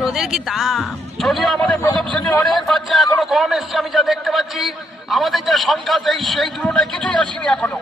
রোদের কি দাম? যদিও আমাদের প্রথম শ্রেণি অনেক বাচ্চা এখনও কম এসছে আমি যা দেখতে পাচ্ছি আমাদের যা সংখ্যা সেই সেই তুলনায় কিছুই আসেনি এখনও।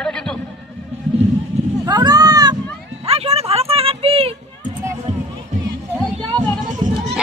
এটা কিন্তু ভালো করে হাঁটবি।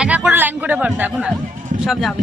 একা করে লাইন করে পারবে এখন আর সব যাবে।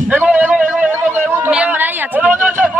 ম্যামরাই আছে। স্যার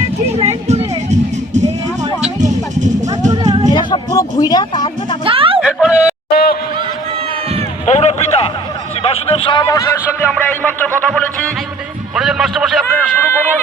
মনোরঞ্জন সব পুরো ঘুরে আসবে এরপরে পৌর পিতা শ্রী বাসুদেব সাহা মহাশয়ের সঙ্গে আমরা এইমাত্র কথা বলেছি। মনোজন মাস্টারমশাই আপনারা শুরু করুন।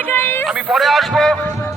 আমি পরে আসব।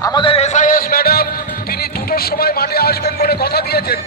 আমাদের এসআইএস ম্যাডাম তিনি দুটোর সময় মাঠে আসবেন বলে কথা দিয়েছেন।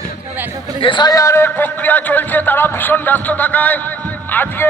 এসআইআর এর প্রক্রিয়া চলছে তারা ভীষণ ব্যস্ত থাকায়। আজকে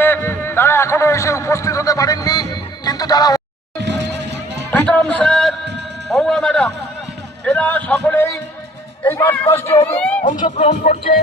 তারা এখনও এসে উপস্থিত হতে পারেননি কিন্তু তারা প্রীতম স্যার মহুয়া ম্যাডাম এরা সকলেই এই মাঠ পাশে অংশগ্রহণ করছে।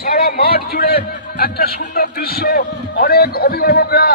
সারা মাঠ জুড়ে একটা সুন্দর দৃশ্য। অনেক অভিভাবকরা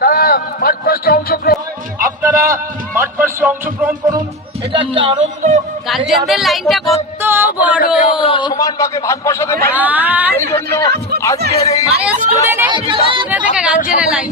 তারা মাঠ পাশে অংশগ্রহণ আপনারা মাঠ অংশগ্রহণ করুন। এটা একটা আনন্দ। গার্জেনদের লাইনটা কত বড়। সমান ভাগে ভাগ বসাতে পারি। এই জন্য আজকের এই মানে student থেকে গার্জেনের লাইন।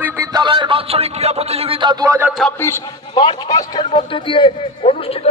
প্রাথমিক বিদ্যালয়ের বাৎসরিক ক্রীড়া প্রতিযোগিতা দু হাজার ছাব্বিশ মার্চ ফার্স্টের মধ্যে দিয়ে অনুষ্ঠিত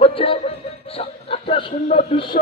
হচ্ছে। একটা সুন্দর দৃশ্য।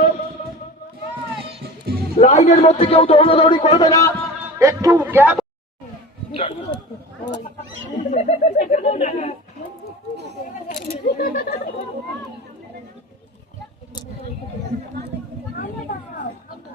লাইনের মধ্যে কেউ দৌড়াদৌড়ি করবে না। একটু গ্যাপ।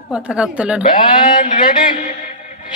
পতাকা উত্তোলন রেডি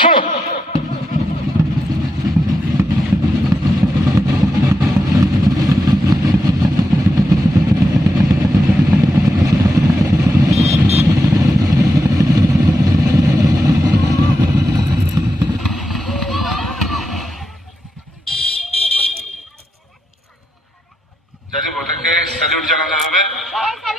শুরু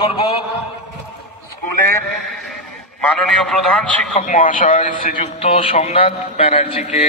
করব। স্কুলের মাননীয় প্রধান শিক্ষক মহাশয় শ্রীযুক্ত সোমনাথ ব্যানার্জিকে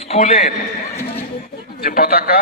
স্কুলের যে পতাকা,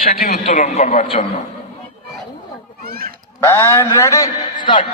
সেটি উত্তোলন করবার জন্য। ব্যান্ড রেডি স্টার্ট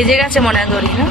বেজে গেছে মনে হয় দড়ি না?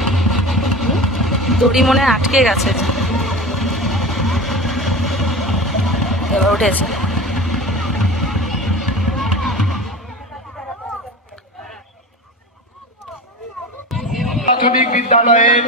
দড়ি মনে হয় আটকে গেছে। এবার উঠেছে। প্রাথমিক বিদ্যালয়ের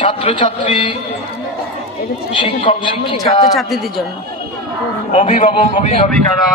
ছাত্রছাত্রী শিক্ষক শিক্ষিকা ছাত্রছাত্রীদের জন্য। অভিভাবক অভিভাবিকারা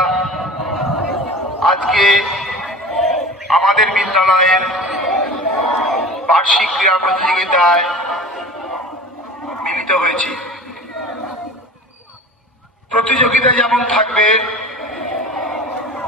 আজকে আমাদের বিদ্যালয়ের বার্ষিক ক্রীড়া প্রতিযোগিতায় মিলিত হয়েছি। প্রতিযোগিতা যেমন থাকবে,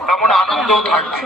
তেমন আনন্দও থাকবে।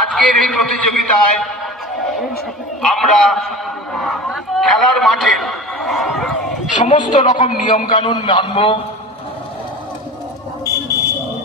আজকের এই প্রতিযোগিতায় আমরা খেলার মাঠে সমস্ত রকম নিয়ম কানুন মানব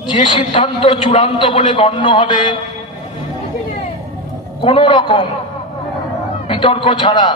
যে সিদ্ধান্ত চূড়ান্ত বলে গণ্য হবে কোন রকম বিতর্ক ছাড়া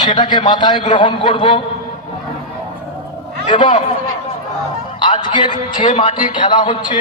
সেটাকে মাথায় গ্রহণ করব এবং আজকের যে মাঠে খেলা হচ্ছে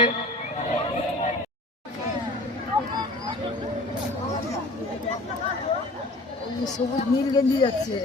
সবুজ নীল গেঞ্জি যাচ্ছে।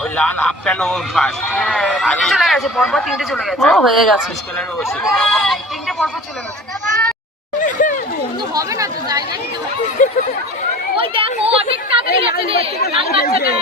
ওই লাল হাফ প্যান্ট ও ফার্স্ট চলে গেছে পরপর তিনটে চলে গেছে। ও হয়ে গেছে। তিনটে পরপর চলে গেছে। কিন্তু হবে না তো জায়গা কিন্তু ওই দেখো অনেক তাড়াতাড়ি গেছে রে লাল বাচ্চাটা।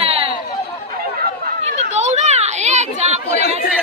কিন্তু দৌড়া এ যা পড়ে গেছে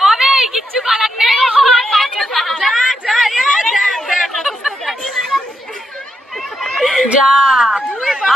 হবে করার নেই।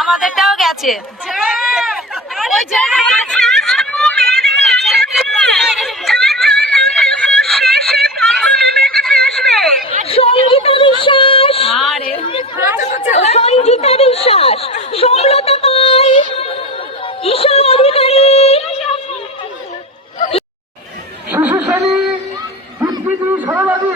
আমাদেরটাও গেছে। যা।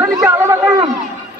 শ্রেণীকে আলাদা করুন।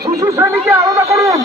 শিশু শ্রেণীকে আলাদা করুন।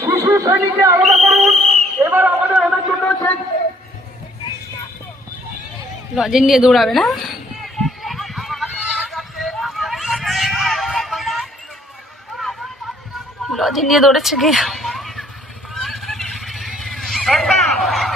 শিশু শ্রেণীকে আলাদা করুন। এবার আমাদের ওদের জন্য যে লজেন দিয়ে দৌড়াবে না? লজেন দিয়ে দৌড়েছে কে?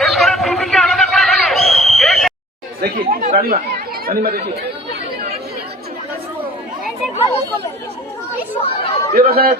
এরপরে পিপিকে আলাদা করে সাহেব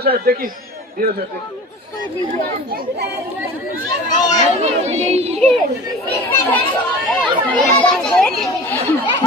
সাহেব দেখি। সাহেব দেখি।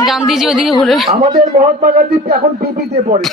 গান্ধীজি ওদিকে ঘুরে আমাদের মহাত্মা গান্ধী এখন পিপিতে পড়ে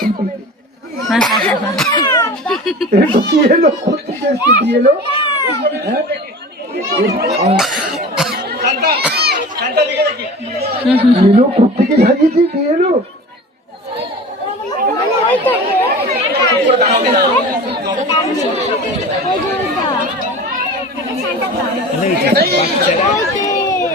দিয়ে এলো থেকে সাজিয়েছি দিয়ে এলো?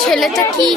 ছেলেটা কি?